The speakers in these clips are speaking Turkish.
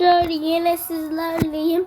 arkadaşlar yine sizlerleyim.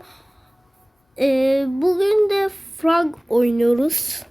Ee, bugün de Frog oynuyoruz.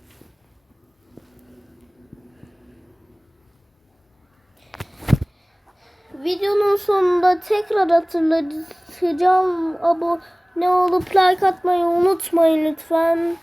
Videonun sonunda tekrar hatırlatacağım. Abone olup like atmayı unutmayın lütfen.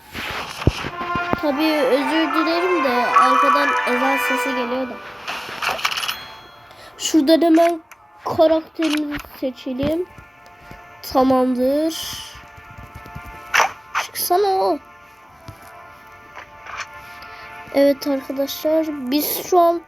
Tabii özür dilerim de arkadan ezan sesi geliyor da. Şuradan hemen karakterimizi seçelim. Tamamdır. Çıksana o. Evet arkadaşlar biz şu an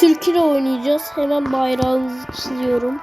Türkiye oynayacağız. Hemen bayrağımızı çiziyorum.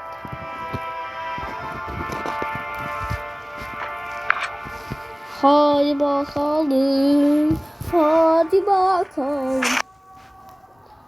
Hadi bakalım. Hadi bakalım.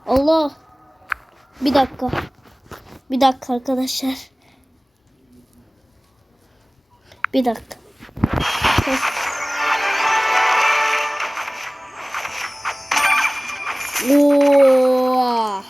Allah. Bir dakika. Bir dakika arkadaşlar. Bir dakika. Oo.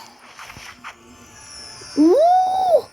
Oo.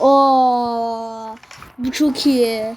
Oo. Bu çok iyi.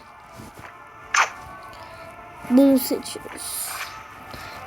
Bunu seçiyoruz.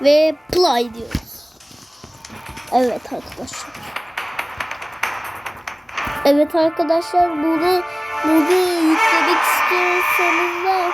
Ve play diyoruz. Evet arkadaşlar. Evet arkadaşlar bunu bunu yüklemek istiyorsanız da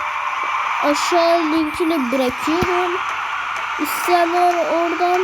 aşağı linkini bırakıyorum. İsteyenler oradan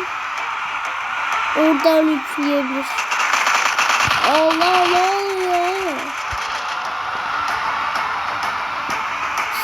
oradan yükleyebilir. Allah oluyor?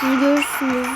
Siz görürsünüz.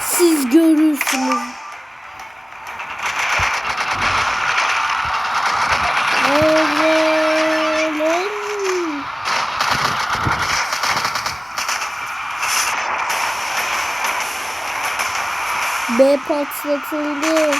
Siz görürsünüz. B patlatıldı.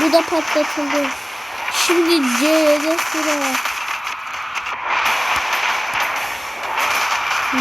Bu da patlatıldı. Şimdi C'de sıra.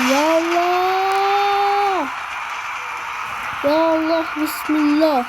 Ya Allah. Ya Allah Bismillah.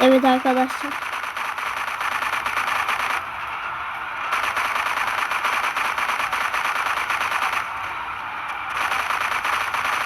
Evet arkadaşlar.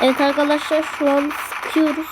Evet arkadaşlar şu an sıkıyoruz.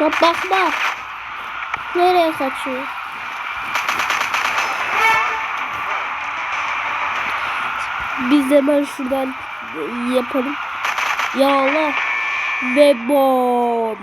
Ya bakma. Nereye kaçıyor? Biz hemen şuradan yapalım. Ya Allah. Ve bom.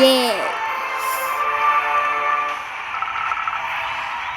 Yeah.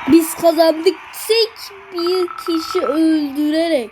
Biz kazandık tek bir kişi öldürerek.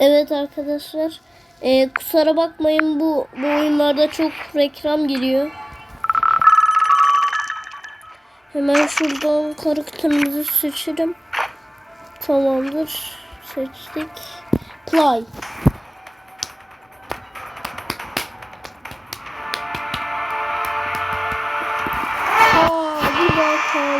Evet arkadaşlar. Ee, kusura bakmayın bu, bu oyunlarda çok reklam geliyor. Hemen şuradan karakterimizi seçelim. Tamamdır. Seçtik. Play.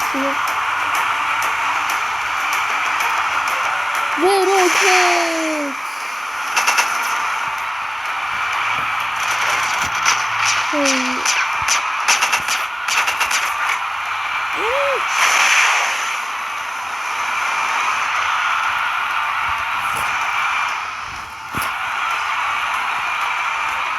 Saçma. Ve roket. Hmm.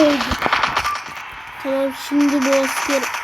Öldü. Tamam şimdi bu asker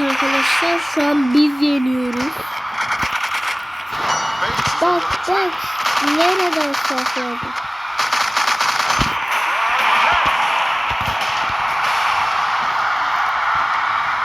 Arkadaşlar şu an biz yeniyoruz. Bak bak nereden sakladı?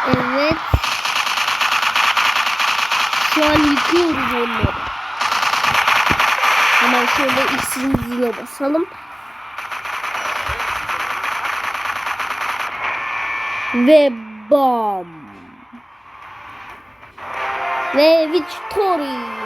Evet. Şu an yıkıyoruz onları. Hemen şöyle iksirimizi zile basalım. Ve bam. Ve victory.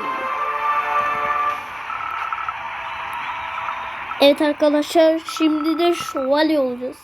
Evet arkadaşlar şimdi de şövalye olacağız.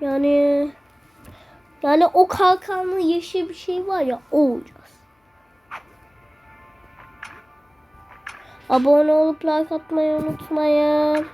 Yani yani o kalkanlı yeşil bir şey var ya o olacağız. Abone olup like atmayı unutmayın.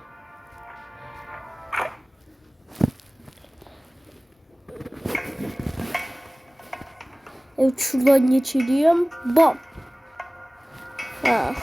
Evet şuradan geçelim. Bam. Ha.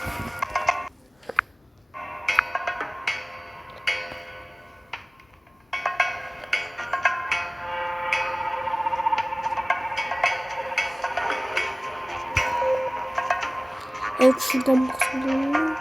Evet şuradan bakalım.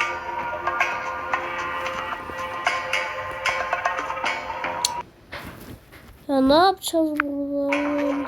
Ya ne yapacağız buradan?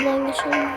Şuradan geçelim.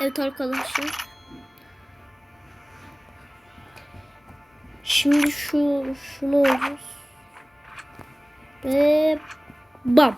Evet arkadaşlar. Şimdi şu şunu alıyoruz. Ve bam.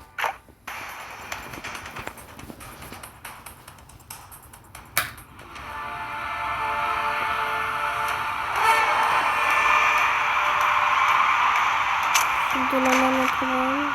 Şuradan hemen yapalım.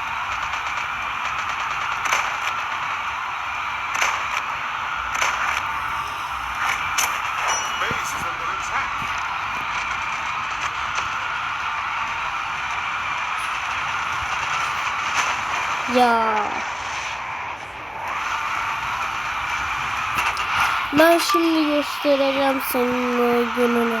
Ben şimdi göstereceğim senin gününü.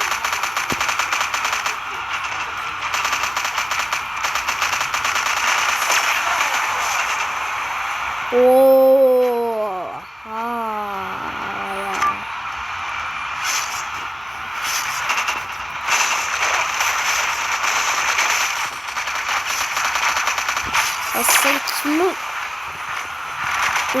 Bu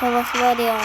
Savaş var ya.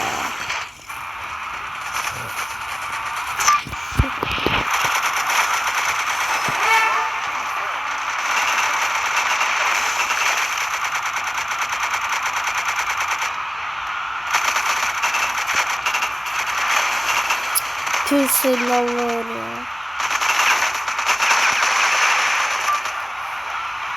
Tüm silahlar ya.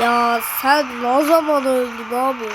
Ya sen ne zaman öldün abi?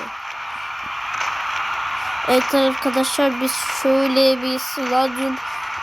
Evet arkadaşlar biz şöyle bir stadyum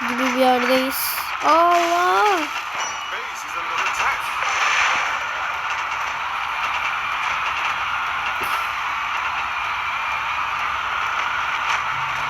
gibi bir yerdeyiz. Allah!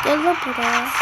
Gel lan buraya.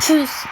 Tschüss.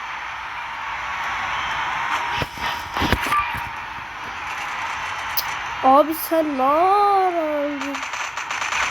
Abi sen ne ara öldün?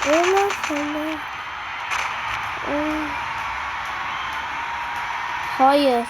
Ömer sana. Hayır.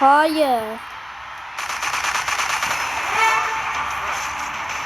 Hayır.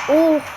Oh.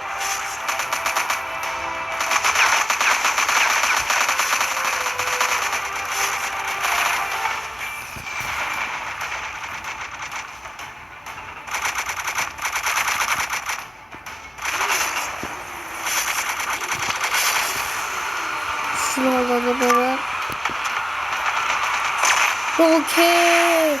Roket.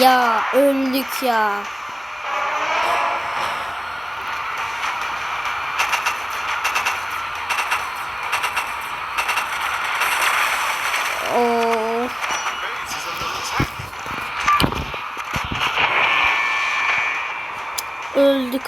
Ya öldük ya.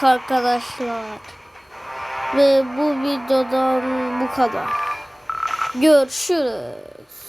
Arkadaşlar. Ve bu videodan bu kadar. Görüşürüz.